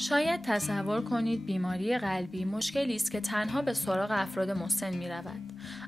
شاید تصور کنید بیماری قلبی مشکلی است که تنها به سراغ افراد مسن می رود.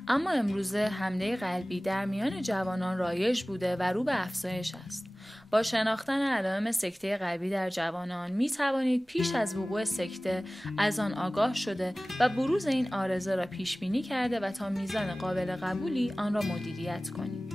اما امروزه حمله قلبی در میان جوانان رایج بوده و رو به افزایش است. با شناختن علائم سکته قلبی در جوانان می توانید پیش از وقوع سکته از آن آگاه شده و بروز این آرزه را پیش بینی کرده و تا میزان قابل قبولی آن را مدیریت کنید.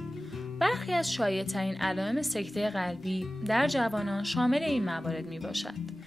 برخی از شایعترین علائم سکته قلبی در جوانان شامل این موارد می باشد.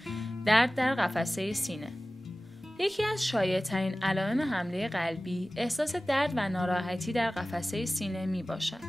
درد در قفسه سینه یکی از شایعترین علائم حمله قلبی احساس درد و ناراحتی در قفسه سینه می باشد.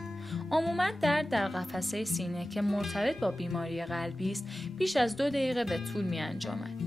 عموما درد در قفسه سینه که مرتبط با بیماری قلبی است بیش از دو دقیقه به طول می انجامد.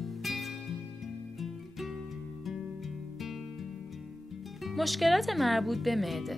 مشکلات مربوط به معده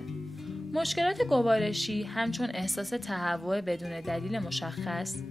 مشکلات گوارشی همچون احساس تهوع بدون دلیل مشخص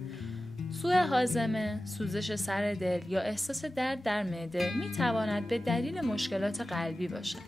سوء حازمه، سوزش سر دل یا احساس درد در معده می تواند به دلیل مشکلات قلبی باشد.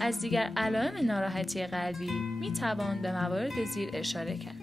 از دیگر علائم ناراحتی قلبی می توان به موارد زیر اشاره کرد.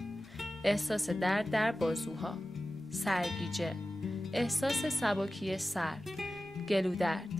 احساس درد در بازوها، سرگیجه، احساس سبکی سر، گلو درد،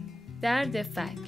درد فک،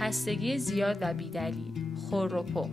خستگی زیاد و بیدلیل، خور و پف،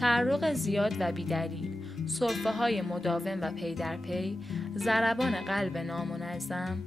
تعرق زیاد و بیدلیل، صرفه های مداوم و پی در پی، ضربان قلب نامنظم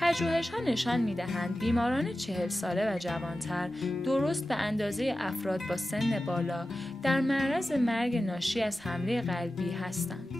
پژوهش ها نشان می دهند بیماران چهل ساله و جوانتر درست به اندازه افراد با سن بالا در معرض مرگ ناشی از حمله قلبی هستند.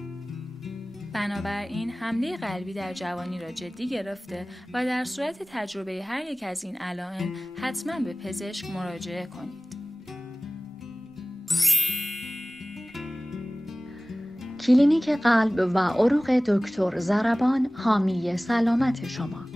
بنابراین حمله قلبی در جوانی را جدی گرفته و در صورت تجربه هر یک از این علائم حتما به پزشک مراجعه کنید. کلینیک قلب و عروق دکتر زربان حامی سلامت شما.